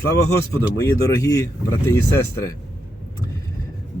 Слава Господу, мої дорогі брати і сестри.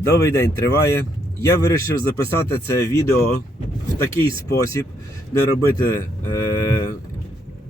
Новий день триває. Я вирішив записати це відео в такий спосіб, не робити е,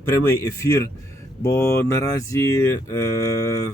прямий ефір, бо наразі е,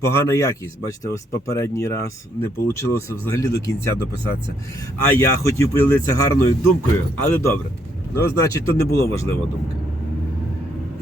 погана якість. Бачите, ось попередній раз не вийшло взагалі до кінця дописатися. А я хотів поділитися гарною думкою, але добре. Ну, значить, то не було важлива думка.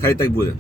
Хай так буде.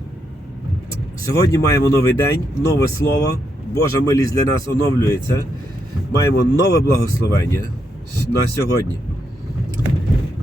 Сьогодні маємо новий день, нове слово. Божа милість для нас оновлюється. Маємо нове благословення на сьогодні.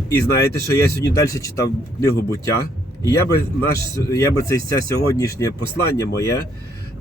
І знаєте, що я сьогодні далі читав книгу буття. І я би наш, я би це, це сьогоднішнє послання моє,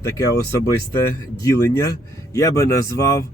таке особисте ділення, я би назвав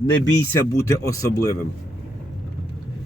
Не бійся бути особливим.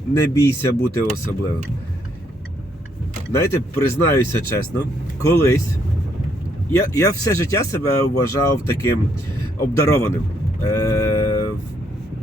Не бійся бути особливим. Знаєте, признаюся чесно, колись я, я все життя себе вважав таким обдарованим. Е,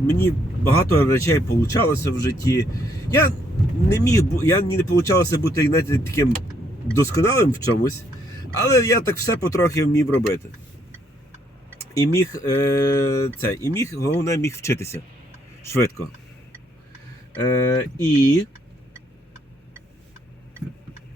мені багато речей получалося в житті. Я не міг я не получалося бути знаєте, таким досконалим в чомусь, але я так все потрохи вмів робити. І міг е, це, і міг, головне, міг вчитися швидко. Е, і,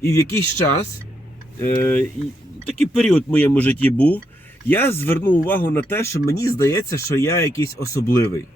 і в якийсь час е, такий період в моєму житті був. Я звернув увагу на те, що мені здається, що я якийсь особливий.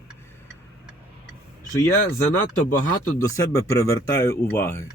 Що я занадто багато до себе привертаю уваги.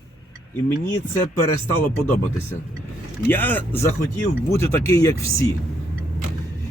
І мені це перестало подобатися. Я захотів бути такий, як всі.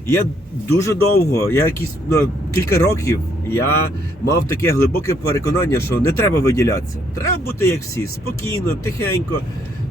Я дуже довго, я якісь ну, кілька років, я мав таке глибоке переконання, що не треба виділятися. Треба бути як всі, спокійно, тихенько,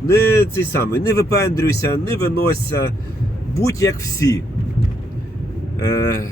не цей самий, не випендрюйся, не виносься, будь як всі. Е...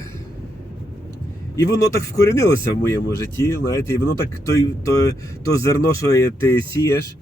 І воно так вкорінилося в моєму житті, знаєте, і воно так то, то, то зерно, що ти сієш.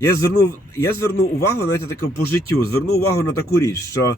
Я звернув, я звернув увагу знаєте, таке по життю, звернув увагу на таку річ, що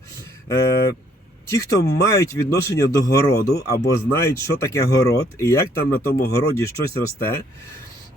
е, ті, хто мають відношення до городу або знають, що таке город і як там на тому городі щось росте,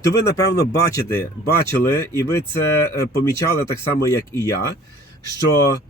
то ви, напевно, бачите, бачили, і ви це е, помічали так само, як і я, що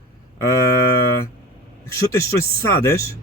е, якщо ти щось садиш,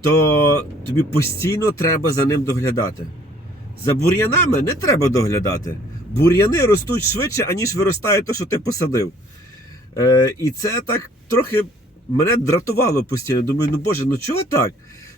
то тобі постійно треба за ним доглядати. За бур'янами не треба доглядати. Бур'яни ростуть швидше, аніж виростає те, що ти посадив. Е, і це так трохи мене дратувало постійно. Думаю, ну боже, ну чого так?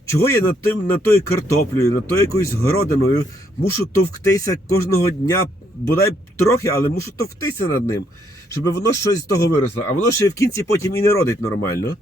Чого я над тим, над тою картоплею, над тою якоюсь городиною мушу товктися кожного дня, бодай трохи, але мушу товктися над ним, щоб воно щось з того виросло. А воно ще в кінці потім і не родить нормально.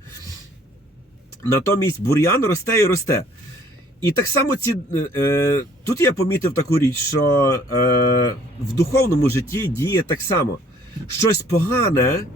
Натомість бур'ян росте і росте. І так само ці е, тут я помітив таку річ, що е, в духовному житті діє так само. Щось погане,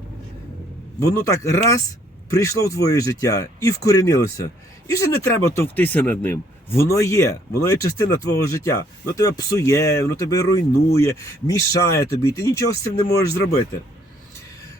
воно так раз прийшло в твоє життя і вкорінилося. І вже не треба товктися над ним. Воно є, воно є частина твого життя. Воно тебе псує, воно тебе руйнує, мішає тобі, ти нічого з цим не можеш зробити.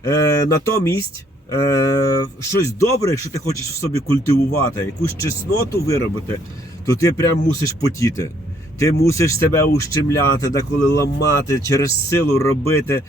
Е, натомість, е, щось добре, якщо ти хочеш в собі культивувати, якусь чесноту виробити, то ти прям мусиш потіти. Ти мусиш себе ущемляти, деколи ламати, через силу робити,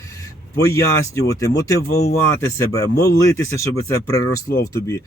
пояснювати, мотивувати себе, молитися, щоб це приросло в тобі.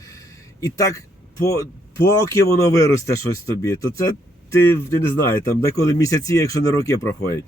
І так, по, поки воно виросте щось тобі, то це ти не знаю, там деколи місяці, якщо не роки проходять.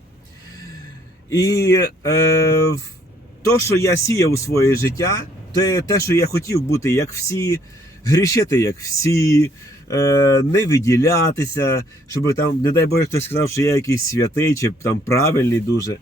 І е, то, що я сіяв у своє життя, те, те, що я хотів бути як всі, грішити як всі, е, не виділятися, щоб там, не дай Боже, хтось сказав, що я якийсь святий чи там правильний дуже.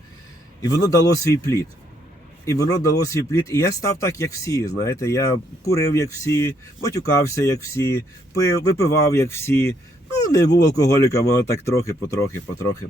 І воно дало свій плід. І воно дало свій плід. І я став так, як всі. Знаєте, я курив, як всі, матюкався, як всі, пив, випивав, як всі. Ну, не був алкоголіком, але так трохи, потрохи, потрохи.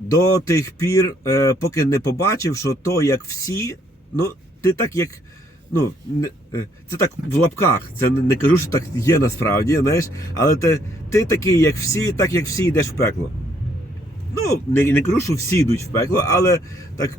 До тих пір, е, поки не побачив, що то як всі, ну, ти так як. Ну, е, це так в лапках. Це не кажу, що так є насправді, знаєш, але ти, ти такий, як всі, так як всі йдеш в пекло. Ну, не, не кажу, що всі йдуть в пекло, але так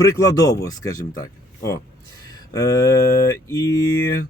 прикладово, скажімо так. О. Е, і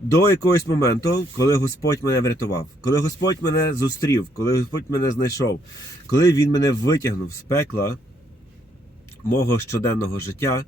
до якогось моменту, коли Господь мене врятував, коли Господь мене зустрів, коли Господь мене знайшов, коли Він мене витягнув з пекла мого щоденного життя,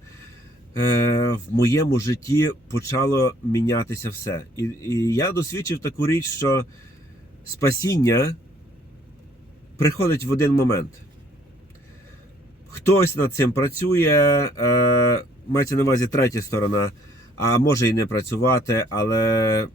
е, в моєму житті почало мінятися все. І, і я досвідчив таку річ, що спасіння приходить в один момент. Хтось над цим працює, е, мається на увазі третя сторона, а може і не працювати, але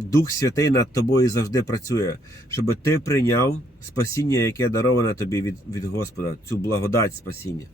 Дух Святий над тобою завжди працює, щоб ти прийняв спасіння, яке дароване тобі від, від Господа, цю благодать спасіння.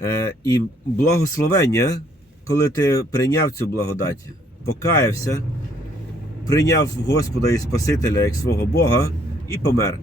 Е, і благословення, коли ти прийняв цю благодать, покаявся, прийняв Господа і Спасителя як свого Бога і помер,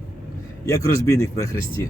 як розбійник на хресті.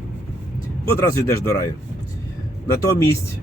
Одразу йдеш до раю. Натомість,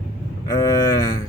е,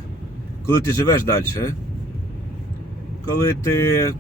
коли ти живеш далі, коли ти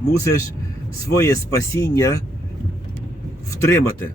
мусиш своє спасіння втримати.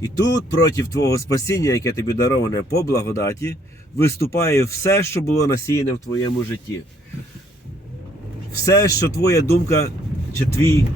І тут проти твого спасіння, яке тобі дароване по благодаті, виступає все, що було насіяне в твоєму житті. Все, що твоя думка чи твій,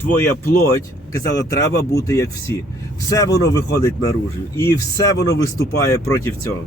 твоя плоть казала, треба бути як всі. Все воно виходить наружу, і все воно виступає проти цього.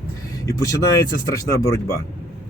І починається страшна боротьба.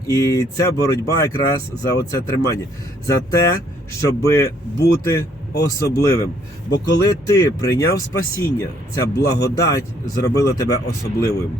І ця боротьба якраз за оце тримання, за те, щоб бути особливим. Бо коли ти прийняв спасіння, ця благодать зробила тебе особливим.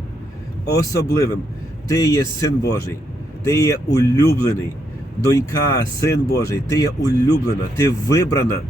Особливим. Ти є син Божий, ти є улюблений, донька, син Божий, ти є улюблена, ти вибрана.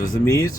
Розумієш,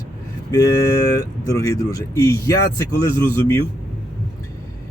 е, дорогий друже? І я це коли зрозумів,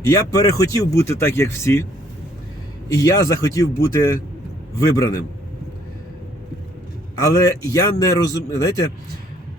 я перехотів бути так, як всі, і я захотів бути вибраним. Але я не розумію. Знаєте,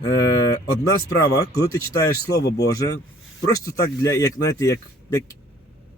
е, одна справа, коли ти читаєш Слово Боже, просто так для, як знаєте, як, як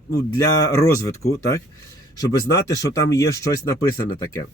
ну, для розвитку, так? щоб знати, що там є щось написане таке.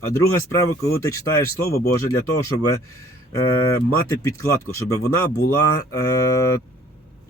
А друга справа, коли ти читаєш Слово Боже для того, щоб е, мати підкладку, щоб вона була, е,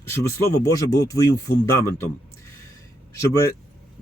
щоб Слово Боже було твоїм фундаментом. Щоб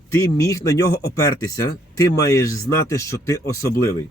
ти міг на нього опертися, ти маєш знати, що ти особливий.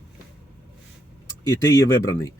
І ти є вибраний.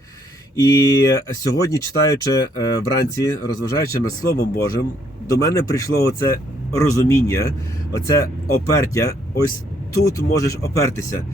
І сьогодні, читаючи е, вранці, розважаючи над Словом Божим, до мене прийшло оце розуміння, оце опертя. Ось тут можеш опертися.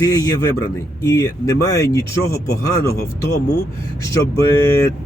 Ти є вибраний, і немає нічого поганого в тому, щоб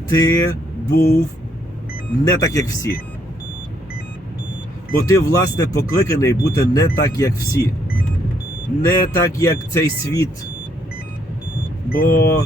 ти був не так, як всі. Бо ти, власне, покликаний бути не так, як всі, не так, як цей світ. Бо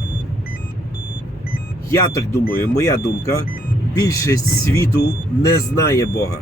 я так думаю, моя думка, більшість світу не знає Бога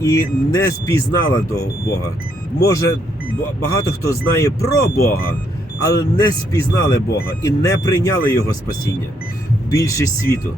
і не спізнала до Бога. Може, багато хто знає про Бога, але не спізнали Бога і не прийняли Його спасіння. Більшість світу.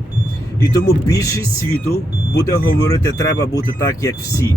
І тому більшість світу буде говорити, треба бути так, як всі.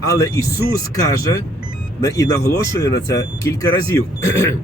Але Ісус каже і наголошує на це кілька разів.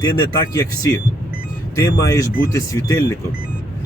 Ти не так, як всі. Ти маєш бути світильником.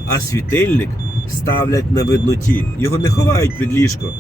А світильник ставлять на видноті. Його не ховають під ліжко,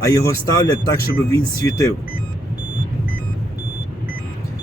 а його ставлять так, щоб він світив.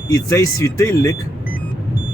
І цей світильник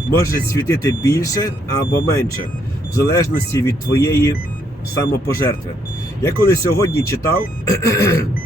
може світити більше або менше, в залежності від твоєї самопожертви. Я коли сьогодні читав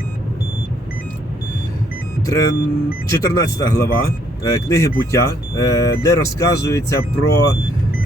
14 глава е, книги буття, е, де розказується про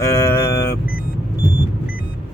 е,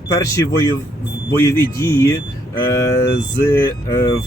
перші бойові дії е, з е,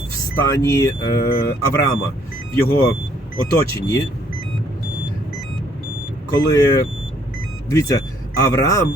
в стані е, Авраама в його оточенні. Коли дивіться, Авраам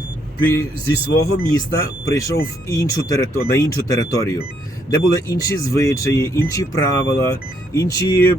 зі свого міста прийшов в іншу територ... на іншу територію, де були інші звичаї, інші правила, інші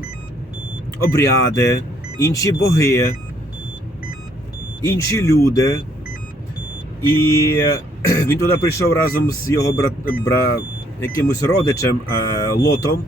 обряди, інші боги, інші люди. І він туди прийшов разом з його брат, бра, якимось родичем е, Лотом.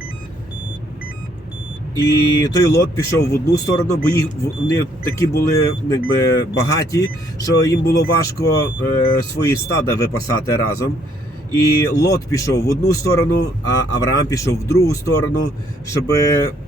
І той лот пішов в одну сторону, бо їх вони такі були якби багаті, що їм було важко е, свої стада випасати разом. І лот пішов в одну сторону, а Авраам пішов в другу сторону, щоб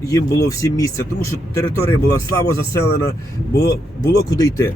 їм було всім місця, тому що територія була слабо заселена, було, було куди йти.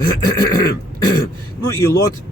ну і лот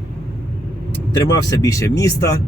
тримався більше міста,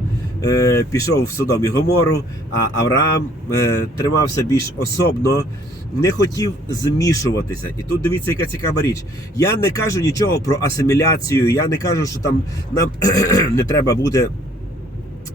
е, пішов в Содом і Гомору, а Авраам е, тримався більш особно, не хотів змішуватися. І тут дивіться, яка цікава річ. Я не кажу нічого про асиміляцію, я не кажу, що там нам не треба бути.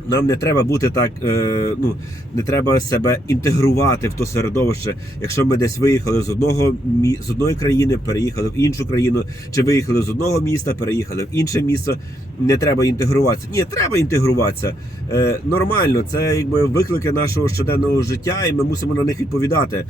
Нам не треба бути так, е, ну не треба себе інтегрувати в то середовище. Якщо ми десь виїхали з одного з одної країни, переїхали в іншу країну, чи виїхали з одного міста, переїхали в інше місто. Не треба інтегруватися. Ні, треба інтегруватися. Е, нормально, це якби виклики нашого щоденного життя, і ми мусимо на них відповідати.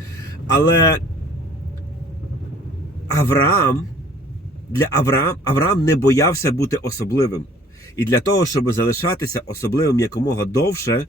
Але Авраам для Авраам Авраам не боявся бути особливим. І для того, щоб залишатися особливим якомога довше,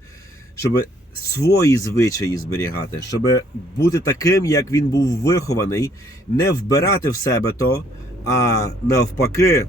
щоб свої звичаї зберігати, щоб бути таким, як він був вихований, не вбирати в себе то, а навпаки.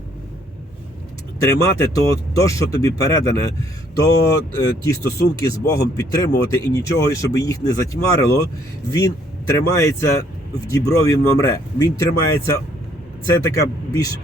Тримати то, то, що тобі передане, то е, ті стосунки з Богом підтримувати і нічого, щоб їх не затьмарило, він тримається в діброві мамре. Він тримається. Це така більш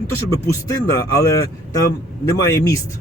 не то щоб пустинна, але там немає міст.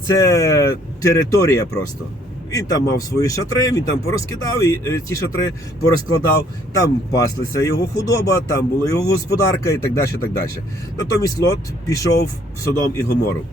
Це територія просто. Він там мав свої шатри, він там порозкидав і е, ті шатри порозкладав. Там паслися його худоба, там була його господарка і так далі. так далі. Натомість Лот пішов в Содом і Гомору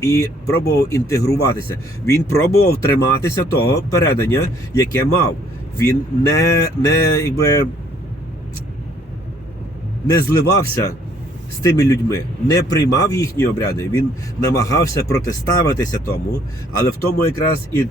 і пробував інтегруватися. Він пробував триматися того передання, яке мав. Він не, не якби не зливався з тими людьми, не приймав їхні обряди. Він намагався протиставитися тому, але в тому якраз і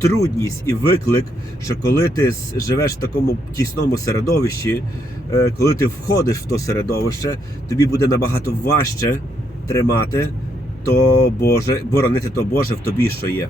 трудність і виклик, що коли ти живеш в такому тісному середовищі, е, коли ти входиш в то середовище, тобі буде набагато важче тримати то Боже, боронити то Боже в тобі, що є.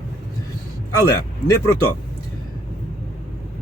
Але не про то.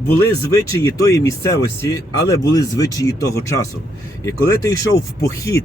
Були звичаї тої місцевості, але були звичаї того часу. І коли ти йшов в похід,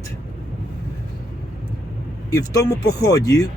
і в тому поході,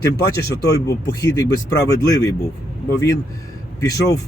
тим паче, що той похід якби справедливий був, бо він пішов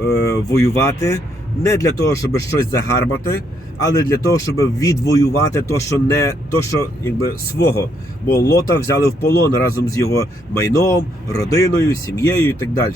е, воювати не для того, щоб щось загарбати, але для того, щоб відвоювати то, що не то, що якби свого. Бо лота взяли в полон разом з його майном, родиною, сім'єю і так далі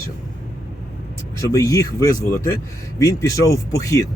щоб їх визволити, він пішов в похід.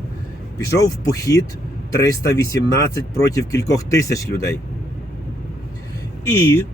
Пішов в похід 318 проти кількох тисяч людей. І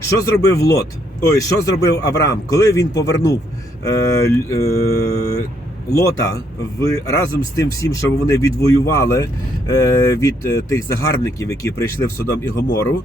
що зробив Лот? Ой, що зробив Авраам? Коли він повернув е, е, Лота в, разом з тим всім, що вони відвоювали е, від е, тих загарбників, які прийшли в Содом і Гомору,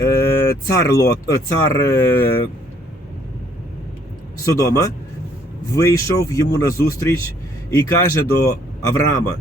е, цар Лот, е, цар. Е, Содома вийшов йому назустріч і каже до Авраама: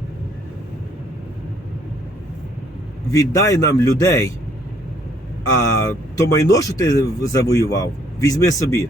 Віддай нам людей, а то майно, що ти завоював, візьми собі.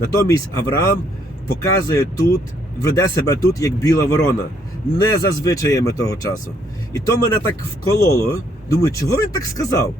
Натомість Авраам показує тут, веде себе тут як біла ворона, не за звичаями того часу. І то мене так вкололо. Думаю, чого він так сказав?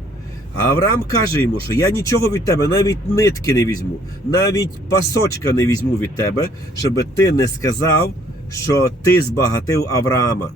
А Авраам каже йому, що я нічого від тебе, навіть нитки не візьму, навіть пасочка не візьму від тебе, щоб ти не сказав, що ти збагатив Авраама.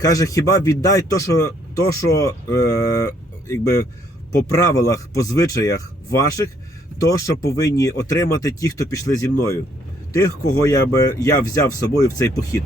Каже, хіба віддай то, що, то, що е, якби по правилах, по звичаях ваших, то, що повинні отримати ті, хто пішли зі мною, тих, кого я би я взяв з собою в цей похід.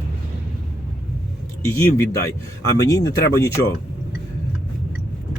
І їм віддай, а мені не треба нічого.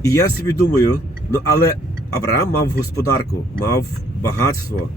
І я собі думаю, ну але Авраам мав господарку, мав багатство.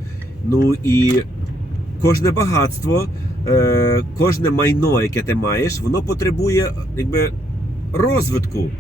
Ну і кожне багатство, е, кожне майно, яке ти маєш, воно потребує якби розвитку.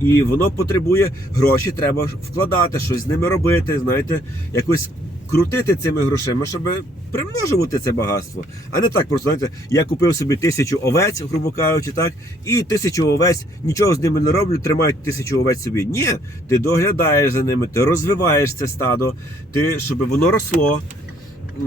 І воно потребує гроші, треба вкладати, щось з ними робити, знаєте, якось крутити цими грошима, щоб примножувати це багатство. А не так просто, знаєте, я купив собі тисячу овець, грубо кажучи, так, і тисячу овець, нічого з ними не роблю, тримають тисячу овець собі. Ні, ти доглядаєш за ними, ти розвиваєш це стадо, ти, щоб воно росло,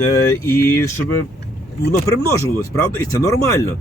е, і щоб воно примножувалось, правда? І це нормально.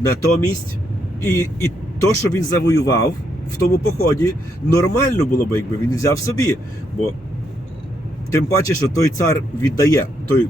Натомість, і, і то, що він завоював в тому поході, нормально було б, якби він взяв собі. Бо тим паче, що той цар віддає, той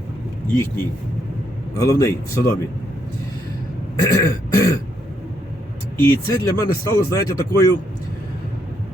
їхній головний в Содомі. І це для мене стало, знаєте, такою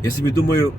Я собі думаю,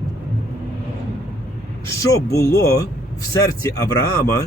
що було в серці Авраама?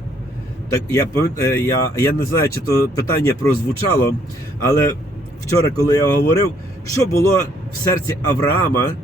Так я е, я, я не знаю, чи то питання прозвучало, але вчора, коли я говорив, що було в серці Авраама,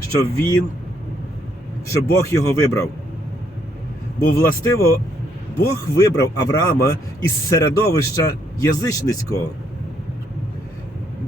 що він, що Бог його вибрав. Бо властиво Бог вибрав Авраама із середовища язичницького.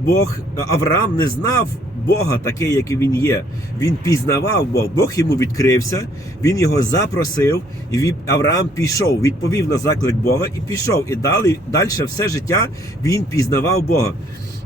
Бог Авраам не знав Бога такий, який він є. Він пізнавав Бог. Бог йому відкрився, він його запросив, і Авраам пішов, відповів на заклик Бога і пішов. І далі, далі все життя він пізнавав Бога.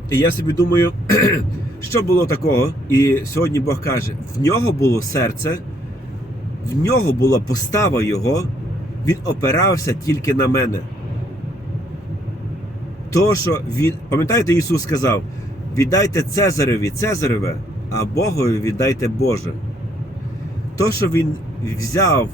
І я собі думаю, що було такого? І сьогодні Бог каже: в нього було серце, в нього була постава його, він опирався тільки на мене. То, що він, пам'ятаєте, Ісус сказав: віддайте Цезареві Цезареве, а Богові віддайте Боже. То, що він взяв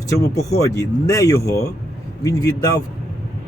в цьому поході, не його, він віддав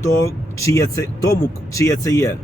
то, чиє це, тому, чиє це є.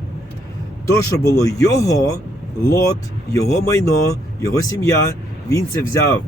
То, що було його лот, його майно, його сім'я, він це взяв.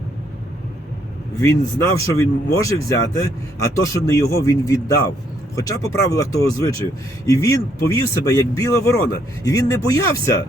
Він знав, що він може взяти, а то, що не його, він віддав. Хоча по правилах того звичаю. І він повів себе як біла ворона. І він не боявся.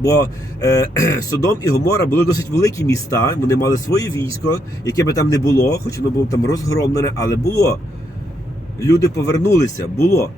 Бо е, Содом і Гомора були досить великі міста, вони мали своє військо, яке би там не було, хоч воно було там розгромлене, але було. Люди повернулися, було.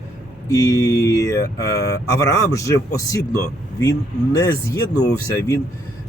І е, Авраам жив осібно, він не з'єднувався, він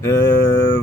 е,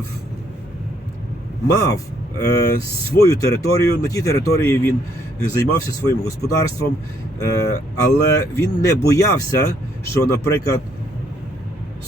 мав е, свою територію. На тій території він займався своїм господарством, е, але він не боявся, що, наприклад,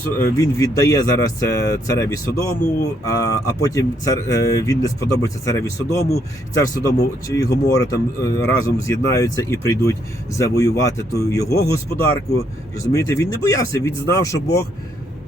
е, він віддає зараз це цареві Содому, а, а потім цар, е, він не сподобається цареві Содому. Цар Содому і Гомора там е, разом з'єднаються і прийдуть завоювати ту його господарку. Розумієте, він не боявся, він знав, що Бог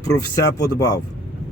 про все подбав.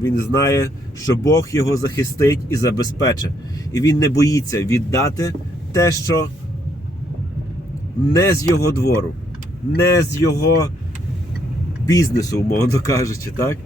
Він знає, що Бог його захистить і забезпечить. І він не боїться віддати те, що не з його двору, не з його бізнесу, умовно кажучи, так?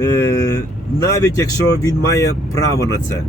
Е, навіть якщо він має право на це.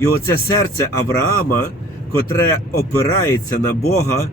І оце серце Авраама, котре опирається на Бога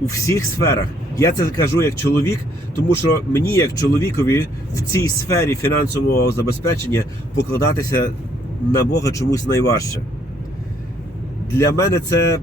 у всіх сферах. Я це кажу як чоловік, тому що мені, як чоловікові, в цій сфері фінансового забезпечення покладатися на Бога чомусь найважче. Для мене це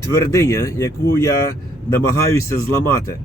твердиня, яку я намагаюся зламати.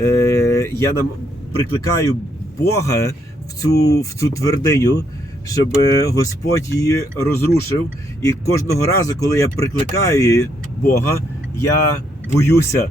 Е, я нам прикликаю Бога в цю, в цю твердиню, щоб Господь її розрушив. І кожного разу, коли я прикликаю Бога, я боюся.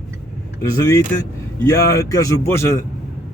Розумієте? Я кажу, Боже,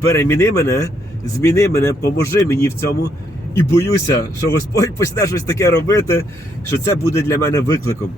переміни мене, зміни мене, поможи мені в цьому. І боюся, що Господь почне щось таке робити, що це буде для мене викликом.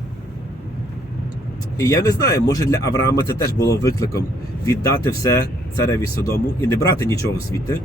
І я не знаю, може для Авраама це теж було викликом віддати все цареві Содому і не брати нічого звідти.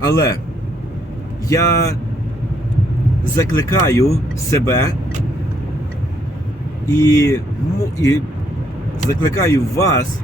Але я закликаю себе і, і закликаю вас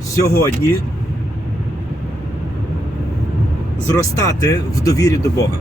сьогодні зростати в довірі до Бога.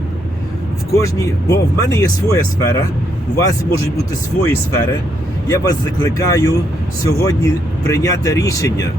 В кожній, бо в мене є своя сфера, у вас можуть бути свої сфери. Я вас закликаю сьогодні прийняти рішення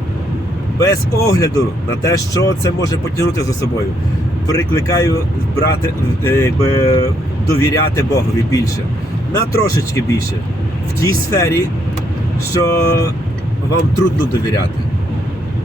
без огляду на те, що це може потягнути за собою. Прикликаю брати, е, якби, довіряти Богові більше, на трошечки більше в тій сфері, що вам трудно довіряти.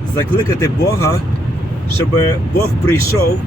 Закликати Бога, щоб Бог прийшов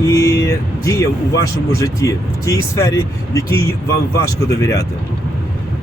і діяв у вашому житті в тій сфері, в якій вам важко довіряти.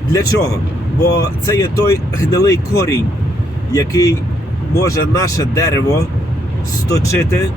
Для чого? Бо це є той гнилий корінь, який може наше дерево сточити,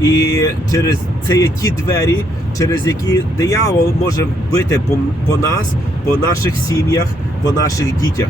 і через це є ті двері, через які диявол може бити по, по нас, по наших сім'ях, по наших дітях.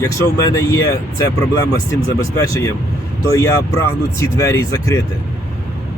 Якщо в мене є ця проблема з цим забезпеченням, то я прагну ці двері закрити.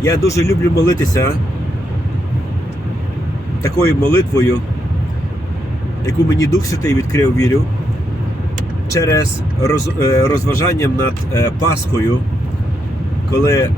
Я дуже люблю молитися такою молитвою, яку мені Дух Святий відкрив вірю, через е, розважанням над е, Пасхою, коли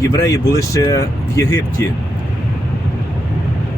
євреї були ще в Єгипті.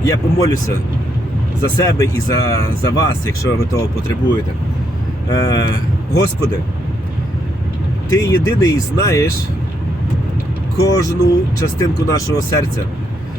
Я помолюся за себе і за, за вас, якщо ви того потребуєте. Е, Господи, Ти єдиний знаєш кожну частинку нашого серця.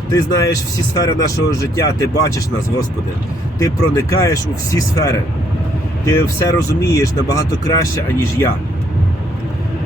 Ти знаєш всі сфери нашого життя, ти бачиш нас, Господи. Ти проникаєш у всі сфери. Ти все розумієш набагато краще, аніж я.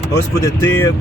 Господи, Ти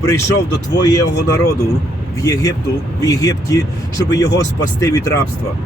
прийшов до Твоєго народу в Єгипту, в Єгипті, щоб його спасти від рабства.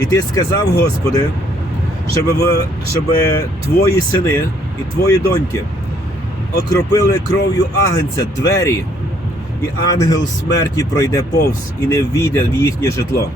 І ти сказав, Господи, щоб, ви- щоб твої сини і твої доньки окропили кров'ю агнця двері, і ангел смерті пройде повз і не війде в їхнє житло.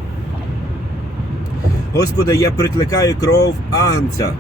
Господи, я прикликаю кров агнця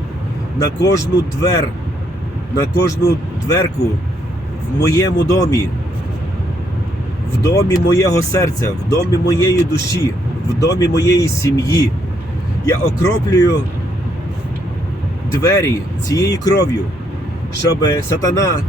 на кожну двер, на кожну дверку в моєму домі, в домі моєго серця, в домі моєї душі, в домі моєї сім'ї. Я окроплюю двері цією кров'ю, щоб сатана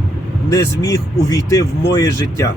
не зміг увійти в моє життя.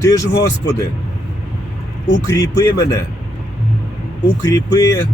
Ти ж, Господи, укріпи мене, укріпи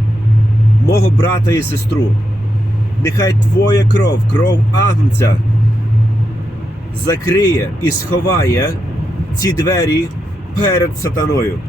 мого брата і сестру. Нехай Твоя кров, кров Агнця, закриє і сховає ці двері перед сатаною,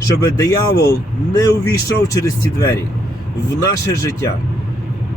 щоб диявол не увійшов через ці двері в наше життя,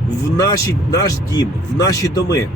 в наші, наш дім, в наші доми.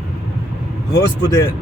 Господи,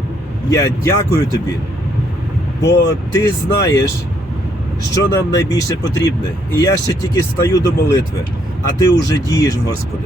я дякую Тобі, бо Ти знаєш, що нам найбільше потрібне. І я ще тільки стаю до молитви, а Ти уже дієш, Господи.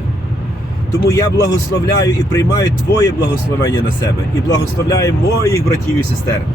Тому я благословляю і приймаю Твоє благословення на себе і благословляю моїх братів і сестер,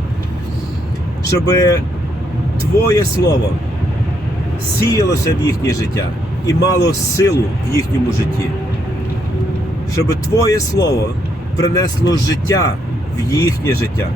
щоб Твоє Слово сіялося в їхнє життя і мало силу в їхньому житті, щоб Твоє Слово принесло життя в їхнє життя.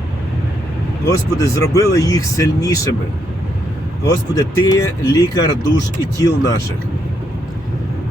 Господи, зробили їх сильнішими. Господи, Ти є лікар душ і тіл наших.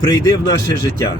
Прийди в наше життя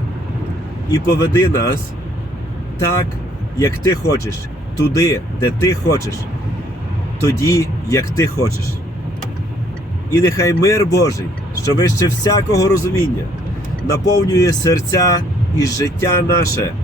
і поведи нас так, як ти хочеш, туди, де ти хочеш, тоді, як ти хочеш. І нехай мир Божий, що вище всякого розуміння, наповнює серця і життя наше.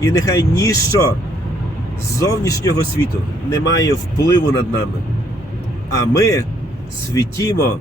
І нехай ніщо з зовнішнього світу не має впливу над нами. А ми світімо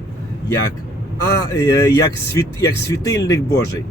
як, а, е, як, світ, як світильник Божий.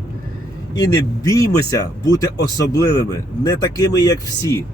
І не біймося бути особливими, не такими, як всі.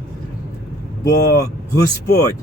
Бо Господь,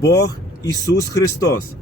Бог Ісус Христос,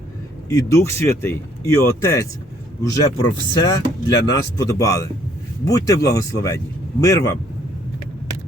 і Дух Святий, і Отець вже про все для нас подбали. Будьте благословені. Мир вам!